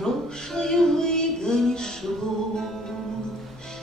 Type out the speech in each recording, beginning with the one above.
прошлое выгонишь лун.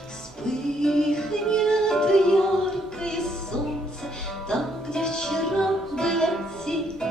Вспыхнет яркое солнце там, где вчера была тень.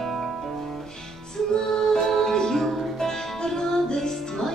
Знаю, радость моя.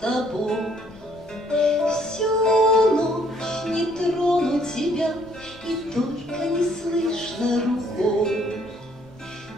Тобой. Всю ночь не трону тебя, И только не слышно рукой.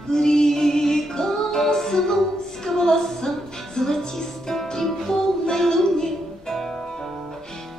Прикоснусь к волосам Золотистым при полной луне.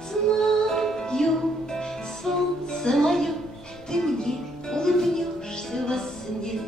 Знаю, солнце мое, Ты мне улыбнешься во сне.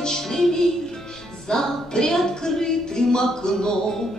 сказочный мир за приоткрытым окном.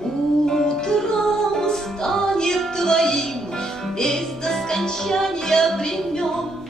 Утром станет твоим весь до скончания времен.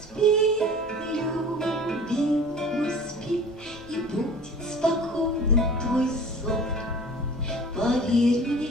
Спи, любимый, спи, и будет спокойным твой сон. Поверь мне,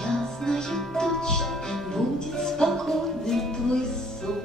я знаю точно, будет спокойным твой сон.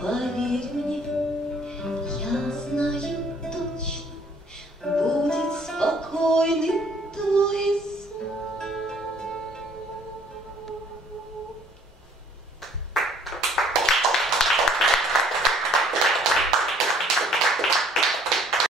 Поверь мне.